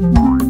Bye.